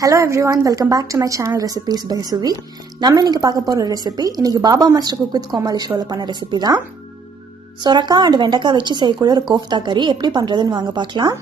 Hello everyone welcome back to my channel recipes by Suvi நம்ம இன்னைக்கு பார்க்க போகிற ரெசிபி இன்னைக்கு Baba master cook with Comali ஷோவில் பண்ண ரெசிபி தான். சொரக்காய் அண்ட் வெண்டைக்காய் வச்சு செய்யக்கூடிய ஒரு கோஃப்தா கறி எப்படி பண்ணுறதுன்னு வாங்க பார்க்கலாம்.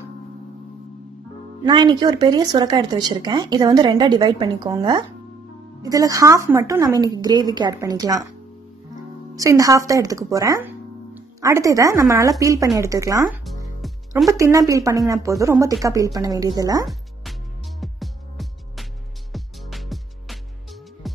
நான் இன்னைக்கு ஒரு பெரிய சுரக்காய் எடுத்து வச்சிருக்கேன். இதை வந்து ரெண்டாக டிவைட் பண்ணிக்கோங்க. இதில் ஹாஃப் மட்டும் நம்ம இன்னைக்கு கிரேவிக்கு ஆட் பண்ணிக்கலாம். ஸோ இந்த ஹாஃப் தான் எடுத்துக்க போகிறேன் அடுத்து இதை நம்ம நல்லா பீல் பண்ணி எடுத்துக்கலாம். ரொம்ப தின்னாக பீல் பண்ணிங்கன்னா போதும் ரொம்ப திக்காக பீல் பண்ண வேண்டியதில்லை.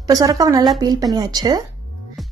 இப்போ சுரக்காவை நல்லா பீல் பண்ணியாச்சு.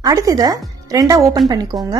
அடுத்து இதை ரெண்டாக ஓப்பன் பண்ணிக்கோங்க.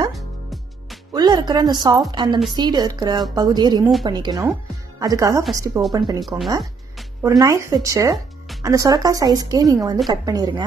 உள்ளே இருக்கிற அந்த சாஃப்ட் அண்ட் அந்த சீடு இருக்கிற பகுதியை ரிமூவ் பண்ணிக்கணும். அதுக்காக ஃபஸ்ட் இப்போ ஓப்பன் பண்ணிக்கோங்க. ஒரு நைஃப் வச்சு அந்த சுரக்காய் சைஸ்க்கே நீங்கள் வந்து கட் பண்ணிடுங்க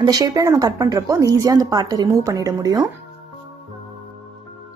அந்த ஷேப்பில் நம்ம கட் பண்ணுறப்போ அந்த ஈஸியாக அந்த பார்ட்டை ரிமூவ் பண்ணிட முடியும்.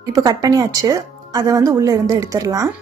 இப்போ கட் பண்ணியாச்சு. அதை வந்து உள்ளே இருந்து எடுத்துடலாம்.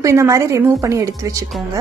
இப்போ இந்த மாதிரி ரிமூவ் பண்ணி எடுத்து வச்சுக்கோங்க.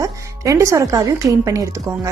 ரெண்டு சொரக்காவையும் க்ளீன் பண்ணி எடுத்துக்கோங்க.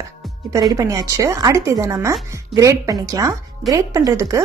இப்போ ரெடி பண்ணியாச்சு. அடுத்து இதை நம்ம கிரேட் பண்ணிக்கலாம். கிரேட் பண்ணுறதுக்கு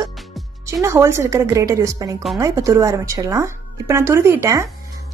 சின்ன ஹோல்ஸ் இருக்கிற கிரேட்டர் யூஸ் பண்ணிக்கோங்க. இப்போ துருவ ஆரம்பிச்சிடலாம். இப்போ நான் துருவிட்டேன்.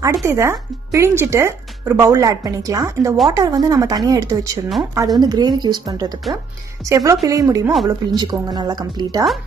அடுத்து இதை பிழிஞ்சிட்டு ஒரு பவுலில் ஆட் பண்ணிக்கலாம். இந்த வாட்டர் வந்து நம்ம தனியாக எடுத்து வச்சிடணும். அது வந்து கிரேவிக்கு யூஸ் பண்ணுறதுக்கு ஸோ எவ்வளோ பிழிய முடியுமோ அவ்வளோ பிழிஞ்சிக்கோங்க நல்லா கம்ப்ளீட்டாக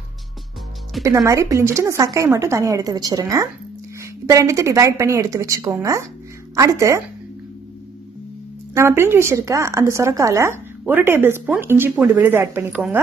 இப்போ இந்த மாதிரி பிழிஞ்சிட்டு இந்த சக்கையை மட்டும் தனியாக எடுத்து வச்சிருங்க. இப்போ ரெண்டுத்தையும் டிவைட் பண்ணி எடுத்து வச்சுக்கோங்க. அடுத்து நம்ம பிழிஞ்சு வச்சிருக்க அந்த சொரக்கால ஒரு டேபிள் ஸ்பூன் இஞ்சி பூண்டு விழுது ஆட் பண்ணிக்கோங்க.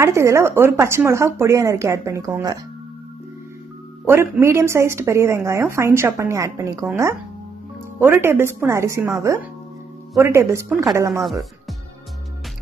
அடுத்து இதில் ஒரு பச்சை மிளகா பொடியாக நறுக்கி ஆட் பண்ணிக்கோங்க. ஒரு மீடியம் சைஸ்டு பெரிய வெங்காயம் ஃபைன் ஷாப் பண்ணி ஆட் பண்ணிக்கோங்க. ஒரு டேபிள் ஸ்பூன் அரிசி மாவு ஒரு டேபிள் ஸ்பூன் கடலை மாவு.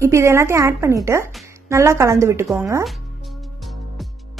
இப்போ இது எல்லாத்தையும் ஆட் பண்ணிட்டு நல்லா கலந்து விட்டுக்கோங்க.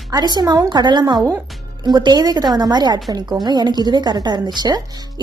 அரிசி மாவும் கடலை மாவும் உங்கள் தேவைக்கு தகுந்த மாதிரி ஆட் பண்ணிக்கோங்க. எனக்கு இதுவே கரெக்டாக இருந்துச்சு.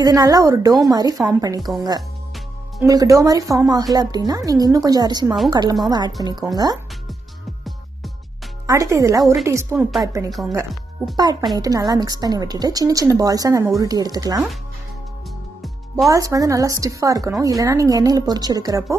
இது நல்லா ஒரு டோ மாதிரி ஃபார்ம் பண்ணிக்கோங்க. உங்களுக்கு டோ மாதிரி ஃபார்ம் ஆகலை அப்படின்னா நீங்கள் இன்னும் கொஞ்சம் அரிசி மாவும் கடலை மாவும் ஆட் பண்ணிக்கோங்க. அடுத்து இதில் ஒரு டீஸ்பூன் உப்பு ஆட் பண்ணிக்கோங்க. உப்பு ஆட் பண்ணிவிட்டு நல்லா மிக்ஸ் பண்ணி விட்டுட்டு சின்ன சின்ன பால்ஸாக நம்ம உருட்டி எடுத்துக்கலாம். பால்ஸ் வந்து நல்லா ஸ்டிஃபாக இருக்கணும். இல்லைனா நீங்கள் எண்ணெயில் பொறிச்சு எடுக்கிறப்போ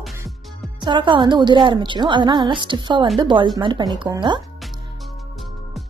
சொரக்காய் வந்து உதிர ஆரம்பிச்சிடும். அதனால் நல்லா ஸ்டிஃபாக வந்து பால்ஸ் மாதிரி பண்ணிக்கோங்க.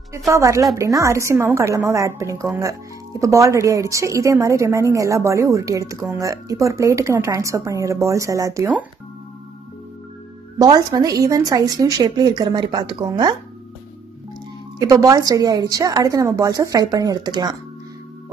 ஸ்டிஃபாக வரல அப்படின்னா அரிசி மாவும் கடலை மாவும் ஆட் பண்ணிக்கோங்க. இப்போ பால் ரெடி ஆயிடுச்சு. இதே மாதிரி ரிமைனிங் எல்லா பாலையும் உருட்டி எடுத்துக்கோங்க. இப்போ ஒரு பிளேட்டுக்கு நான் ட்ரான்ஸ்ஃபர் பண்ணிடுறேன் பால்ஸ் எல்லாத்தையும் பால்ஸ் வந்து ஈவன் சைஸ்லையும் ஷேப்லையும் இருக்கிற மாதிரி பார்த்துக்கோங்க. இப்போ பால்ஸ் ரெடி ஆயிடுச்சு. அடுத்து நம்ம பால்ஸை ஃப்ரை பண்ணி எடுத்துக்கலாம்.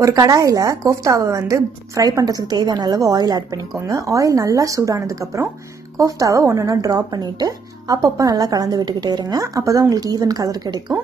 ஒரு கடாயில் கோஃப்தாவை வந்து ஃப்ரை பண்ணுறதுக்கு தேவையான அளவு ஆயில் ஆட் பண்ணிக்கோங்க. ஆயில் நல்லா சூடானதுக்கப்புறம் கோஃப்தாவை ஒன்று ஒன்றா ட்ராப் பண்ணிவிட்டு அப்பப்போ நல்லா கலந்து விட்டுக்கிட்டே இருங்க. அப்போ தான் உங்களுக்கு ஈவன் கலர் கிடைக்கும்.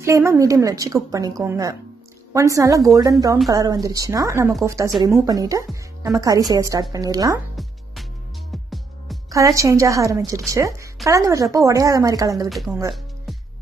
ஃப்ளேமை மீடியமில் வச்சு குக் பண்ணிக்கோங்க. ஒன்ஸ் நல்லா கோல்டன் ப்ரௌன் கலர் வந்துருச்சுன்னா நம்ம கோஃப்தாஸை ரிமூவ் பண்ணிவிட்டு நம்ம கறி செய்ய ஸ்டார்ட் பண்ணிடலாம். கலர் சேஞ்ச் ஆக ஆரம்பிச்சிருச்சு. கலந்து விடுறப்போ உடையாத மாதிரி கலந்து விட்டுக்கோங்க.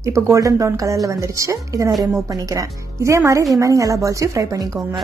இப்போ கோல்டன் ப்ரௌன் கலரில் வந்துருச்சு. இதை நான் ரிமூவ் பண்ணிக்கிறேன். இதே மாதிரி ரிமைனிங் எல்லா பால்ஸையும் ஃப்ரை பண்ணிக்கோங்க.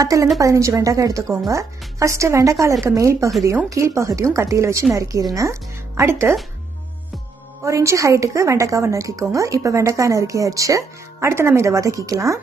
பத்துலேருந்து பதினஞ்சு வெண்டைக்காய் எடுத்துக்கோங்க. ஃபஸ்ட்டு வெண்டைக்காயில் இருக்க மேல் பகுதியும் கீழ்ப்பகுதியும் கத்தியில் வச்சு நறுக்கிடுங்க. அடுத்து ஒரு இன்ச்சு ஹைட்டுக்கு வெண்டைக்காவை நறுக்கிக்கோங்க. இப்போ வெண்டைக்காய் நறுக்கியாச்சு. அடுத்து நம்ம இதை வதக்கிக்கலாம்.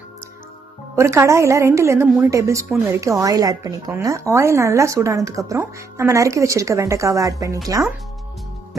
ஒரு கடாயில் ரெண்டுலேருந்து மூணு டேபிள் ஸ்பூன் வரைக்கும் ஆயில் ஆட் பண்ணிக்கோங்க. ஆயில் நல்லா சூடானதுக்கப்புறம் நம்ம நறுக்கி வச்சிருக்க வெண்டைக்காவை ஆட் பண்ணிக்கலாம்.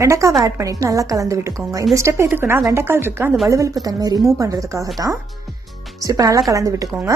வெண்டைக்காவை ஆட் பண்ணிட்டு நல்லா கலந்து விட்டுக்கோங்க. இந்த ஸ்டெப் எதுக்குன்னா வெண்டைக்கால் இருக்க அந்த வலுவலுப்பு தன்மையை ரிமூவ் பண்ணுறதுக்காக தான் ஸோ இப்போ நல்லா கலந்து விட்டுக்கோங்க.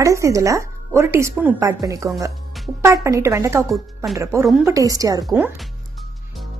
அடுத்து இதில் ஒரு டீஸ்பூன் உப்பு ஆட் பண்ணிக்கோங்க. உப்பு ஆட் பண்ணிட்டு வெண்டைக்காய் குக் பண்ணுறப்போ ரொம்ப டேஸ்டியாக இருக்கும்.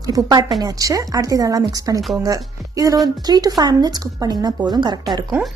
இப்போ உப்பு ஆட் பண்ணியாச்சு. அடுத்து இதெல்லாம் மிக்ஸ் பண்ணிக்கோங்க. இதில் ஒரு three to five minutes cook பண்ணிங்கன்னா போதும். கரெக்டாக இருக்கும்.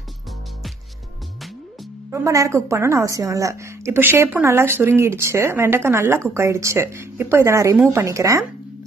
ரொம்ப நேரம் குக் பண்ணணும்னு அவசியம் இல்லை. இப்போ ஷேப்பும் நல்லா சுருங்கிடுச்சு. வெண்டைக்காய் நல்லா குக் ஆயிடுச்சு. இப்போ இதை நான் ரிமூவ் பண்ணிக்கிறேன்.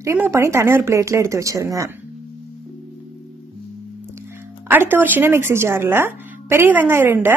ரிமூவ் பண்ணி தனியாக ஒரு பிளேட்டில் எடுத்து வச்சிருங்க. அடுத்து ஒரு சின்ன மிக்சி ஜாரில் பெரிய வெங்காயம் ரெண்டை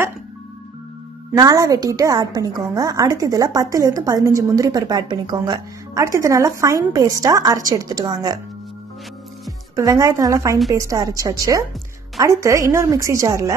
நாலாக வெட்டிட்டு ஆட் பண்ணிக்கோங்க. அடுத்து இதில் பத்துலேருந்து பதினஞ்சு முந்திரி பருப்பு ஆட் பண்ணிக்கோங்க. அடுத்து இது நல்லா ஃபைன் பேஸ்ட்டாக அரைச்சி எடுத்துட்டு வாங்க. இப்போ வெங்காயத்தை நல்லா ஃபைன் பேஸ்ட்டாக அரைச்சாச்சு. அடுத்து இன்னொரு மிக்சி ஜாரில்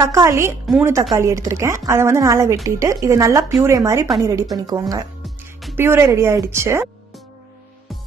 தக்காளி மூணு தக்காளி எடுத்திருக்கேன். அதை வந்து நல்லா வெட்டிட்டு இதை நல்லா பியூரே மாதிரி பண்ணி ரெடி பண்ணிக்கோங்க. பியூரே ரெடி ஆயிடுச்சு.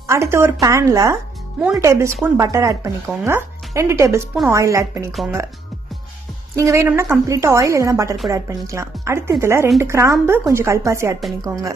அடுத்து ஒரு பேனில் மூணு டேபிள் ஸ்பூன் பட்டர் ஆட் பண்ணிக்கோங்க. ரெண்டு டேபிள் ஸ்பூன் ஆயில் ஆட் பண்ணிக்கோங்க. நீங்கள் வேணும்னா கம்ப்ளீட்டாக ஆயில் இல்லைனா பட்டர் கூட ஆட் பண்ணிக்கலாம். அடுத்து இதில் ரெண்டு கிராம்பு கொஞ்சம் கல்பாசி ஆட் பண்ணிக்கோங்க.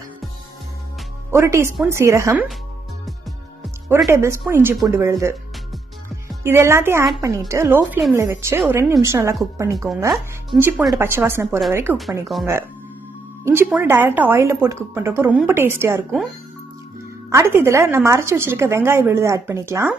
ஒரு டீஸ்பூன் சீரகம் ஒரு டேபிள் ஸ்பூன் இஞ்சி பூண்டு விழுது. இது எல்லாத்தையும் ஆட் பண்ணிட்டு லோ ஃப்ளேமில் வச்சு ஒரு ரெண்டு நிமிஷம் நல்லா குக் பண்ணிக்கோங்க. இஞ்சி பூண்டு பச்சை வாசனை போகிற வரைக்கும் குக் பண்ணிக்கோங்க. இஞ்சி பூண்டு டைரெக்டாக ஆயிலில் போட்டு குக் பண்ணுறப்போ ரொம்ப டேஸ்டியாக இருக்கும். அடுத்து இதில் நம்ம அரைச்சி வச்சிருக்க வெங்காய விழுது ஆட் பண்ணிக்கலாம்.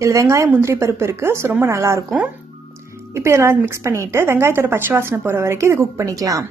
இதில் வெங்காயம் முந்திரி பருப்பு இருக்குது ஸோ ரொம்ப நல்லாயிருக்கும் இப்போ இதெல்லாம் மிக்ஸ் பண்ணிட்டு வெங்காயத்தோட பச்சை வாசனை போகிற வரைக்கும் இது குக் பண்ணிக்கலாம்.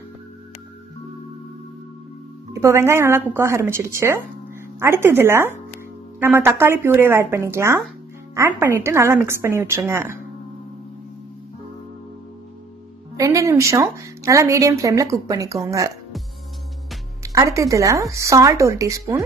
இப்போ வெங்காயம் நல்லா குக் ஆக ஆரம்பிச்சிடுச்சு. அடுத்து இதில் நம்ம தக்காளி பியூரேவை ஆட் பண்ணிக்கலாம். ஆட் பண்ணிட்டு நல்லா மிக்ஸ் பண்ணி விட்டுருங்க. ரெண்டு நிமிஷம் நல்லா மீடியம் ஃப்ளேமில் குக் பண்ணிக்கோங்க. அடுத்து இதில் சால்ட் ஒரு டீஸ்பூன்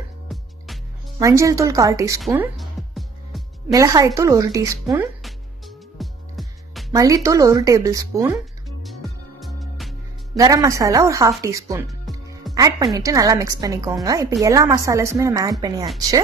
மஞ்சள் தூள் கால் டீஸ்பூன் மிளகாய் தூள் ஒரு டீஸ்பூன் மல்லித்தூள் ஒரு டேபிள் ஸ்பூன். கரம் மசாலா ஒரு ஹாஃப் டீஸ்பூன். ஆட் பண்ணிட்டு நல்லா மிக்ஸ் பண்ணிக்கோங்க. இப்போ எல்லா மசாலாஸுமே நம்ம ஆட் பண்ணியாச்சு.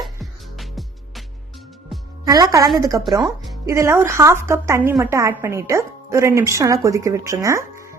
நல்லா கலந்ததுக்கு அப்புறம் இதில் ஒரு ஹாஃப் கப் தண்ணி மட்டும் ஆட் பண்ணிட்டு ஒரு ரெண்டு நிமிஷம் நல்லா கொதிக்க விட்டுருங்க.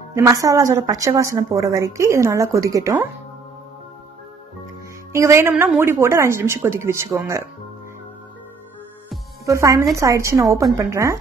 இந்த மசாலாஸோட பச்சை வாசனை போகிற வரைக்கும் இது நல்லா கொதிக்கட்டும். நீங்கள் வேணும்னா மூடி போட்டு அஞ்சு நிமிஷம் கொதிக்க வச்சுக்கோங்க. இப்போ ஒரு ஃபைவ் மினிட்ஸ் ஆயிடுச்சு நான் ஓப்பன் பண்ணுறேன்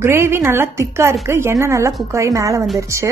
கிரேவி நல்லா திக்காக இருக்குது எண்ணெய் நல்லா குக் ஆகி மேலே வந்துருச்சு.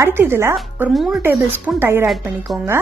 அடுத்து இதில் ஒரு மூணு டேபிள் ஸ்பூன் தயிர் ஆட் பண்ணிக்கோங்க.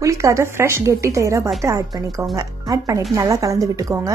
புளிக்காத ஃப்ரெஷ் கெட்டி தயிராக பார்த்து ஆட் பண்ணிக்கோங்க. ஆட் பண்ணிட்டு நல்லா கலந்து விட்டுக்கோங்க.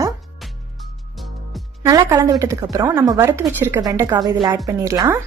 நல்லா கலந்து விட்டதுக்கப்புறம் நம்ம வறுத்து வச்சிருக்க வெண்டைக்காவை இதில் ஆட் பண்ணிடலாம்.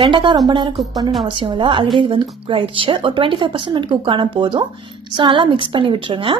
வெண்டைக்காய் ரொம்ப நேரம் குக் பண்ணணும்னு அவசியம் இல்லை. ஆல்ரெடி இது வந்து குக் ஆயிடுச்சு. ஒரு டுவெண்ட்டி ஃபைவ் பர்சன்ட் மட்டும் குக் ஆனால் போதும். ஸோ நல்லா மிக்ஸ் பண்ணி விட்டுருங்க.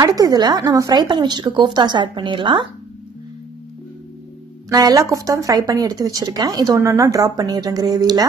அடுத்து இதில் நம்ம ஃப்ரை பண்ணி வச்சுருக்க கோஃப்தாஸ் ஆட் பண்ணிடலாம். நான் எல்லா கோஃப்தாவும் ஃப்ரை பண்ணி எடுத்து வச்சுருக்கேன். இது ஒன்று ஒன்றா ட்ராப் பண்ணிடுறேன் கிரேவியில்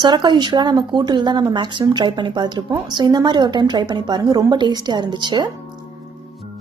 சொரக்காய் யூஸ்வலாக நம்ம கூட்டில் தான் நம்ம மேக்ஸிமம் ட்ரை பண்ணி பார்த்துருப்போம். ஸோ இந்த மாதிரி ஒரு டைம் ட்ரை பண்ணி பாருங்கள் ரொம்ப டேஸ்டியாக இருந்துச்சு.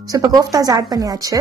ஸோ இப்போ கோஃப்தாஸ் ஆட் பண்ணியாச்சு.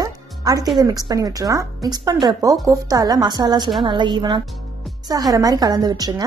அடுத்து இதை மிக்ஸ் பண்ணி விட்டுருலாம் மிக்ஸ் பண்ணுறப்போ கோஃப்தாவில் மசாலாஸ் எல்லாம் நல்லா ஈவனாக மிக்ஸ் ஆகிற மாதிரி கலந்து விட்டுருங்க.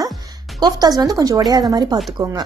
கோஃப்தாஸ் வந்து கொஞ்சம் உடையாத மாதிரி பார்த்துக்கோங்க.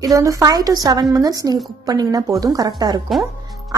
இது வந்து ஃபைவ் டு செவன் மினிட்ஸ் நீங்கள் குக் பண்ணிங்கன்னா போதும் கரெக்டாக இருக்கும்.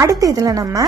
அடுத்து இதில் நம்ம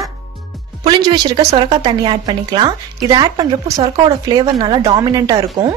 புளிஞ்சு வச்சிருக்க சொரக்காய் தண்ணி ஆட் பண்ணிக்கலாம். இதை ஆட் பண்ணுறப்போ சொரக்காவோட ஃப்ளேவர் நல்லா டாமினண்ட்டாக இருக்கும்.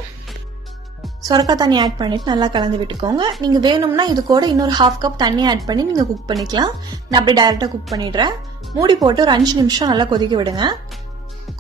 சொரக்காய் தண்ணி ஆட் பண்ணிட்டு நல்லா கலந்து விட்டுக்கோங்க. நீங்க வேணும்னா இது கூட இன்னொரு ஹாஃப் கப் தண்ணி ஆட் பண்ணி நீங்க குக் பண்ணிக்கலாம். நான் அப்படி டைரக்டா குக் பண்ணிடுறேன். மூடி போட்டு ஒரு அஞ்சு நிமிஷம் நல்லா கொதிக்க விடுங்க.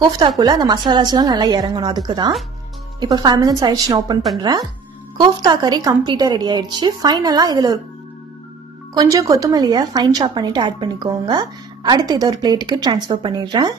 கோஃப்தாக்குள்ள அந்த மசாலாஸ்லாம் நல்லா இறங்கணும் அதுக்கு தான் இப்போ ஃபைவ் மினிட்ஸ் ஆயிடுச்சு ஓப்பன் பண்றேன். கோஃப்தா கறி கம்ப்ளீட்டா ரெடி ஆயிடுச்சு. ஃபைனலா இதுல கொஞ்சம் கொத்தமல்லியை ஃபைன் ஷாப் பண்ணிட்டு ஆட் பண்ணிக்கோங்க. அடுத்து இதை ஒரு பிளேட்டுக்கு ட்ரான்ஸ்ஃபர் பண்ணிடுறேன்.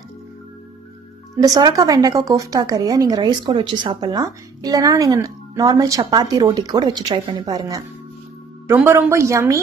இந்த சொரக்காய் வெண்டைக்காய் கோஃப்தா கறியை நீங்கள் ரைஸ் கூட வச்சு சாப்பிட்லாம். இல்லைனா நீங்கள் நார்மல் சப்பாத்தி ரோட்டி கூட வச்சு ட்ரை பண்ணி பாருங்க. ரொம்ப ரொம்ப யம்மி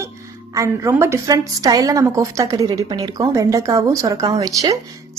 அண்ட் ரொம்ப டிஃப்ரெண்ட் ஸ்டைலில் நம்ம கோஃப்தா கறி ரெடி பண்ணியிருக்கோம். வெண்டைக்காவும் சுரக்காவும் வச்சு.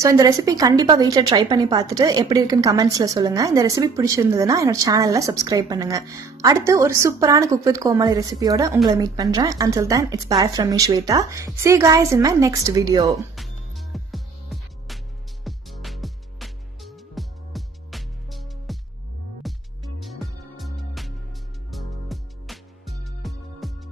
ஸோ இந்த ரெசிபி கண்டிப்பாக வீட்டில் ட்ரை பண்ணி பார்த்துட்டு எப்படி இருக்குன்னு கமெண்ட்ஸில் சொல்லுங்கள் இந்த ரெசிபி பிடிச்சிருந்ததுன்னா என்னோட சேனலில் சப்ஸ்கிரைப் பண்ணுங்கள் அடுத்து ஒரு சூப்பரான குக் வித் கோமாளி ரெசிபியோட உங்களை மீட் பண்ணுறேன் until then it's bye from me Shweta see guys in my next video